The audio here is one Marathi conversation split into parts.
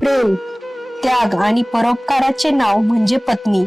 प्रेम त्याग आणि परोपकाराचे नाव म्हणजे पत्नी.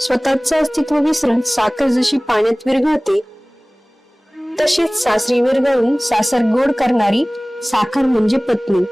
स्वतःच अस्तित्व विसरून साखर जशी पाण्यात विरघळते तशीच सासरी विरघळून सासर गोड करणारी साखर म्हणजे पत्नी.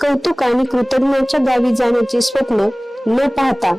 कौतुक आणि कृतज्ञाच्या गावी जाण्याचे स्वप्न न पाहता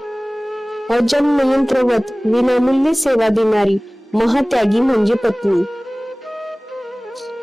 अजन्म यंत्रवत विनामूल्य सेवा देणारी महात्यागी म्हणजे पत्नी.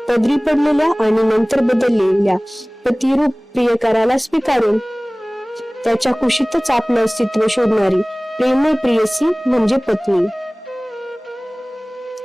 पदरी पडलेल्या आणि नंतर बदललेल्या पतिरूप प्रियकराला स्वीकारून त्याच्या कुशीतच आपलं अस्तित्व शोधणारी प्रेमय प्रियसी म्हणजे पत्नी.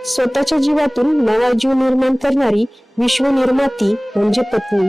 स्वतःच्या जीवातून नवा जीव निर्माण करणारी विश्वनिर्माती म्हणजे पत्नी.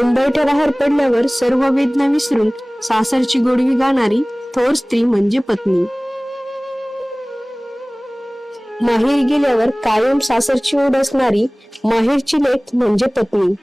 उंबरठ्या बाहेर पडल्यावर सर्व वेदना विसरून सासरची गोडवी गाणारी थोर स्त्री म्हणजे पत्नी. माहीर गेल्यावर कायम सासरची ओढ असणारी माहेरची लेख म्हणजे पत्नी.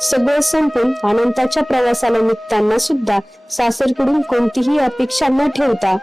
सगळं संपून अनंताच्या प्रवासाला निघताना सुद्धा सासरकडून कोणतीही अपेक्षा न ठेवता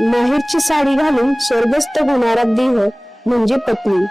माहेरची साडी घालून स्वर्गस्थ होणारा देह म्हणजे पत्नी.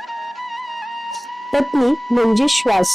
पत्नी म्हणजे श्वास.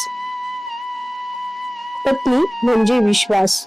पत्नी म्हणजे विश्वास.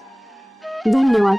धन्यवाद.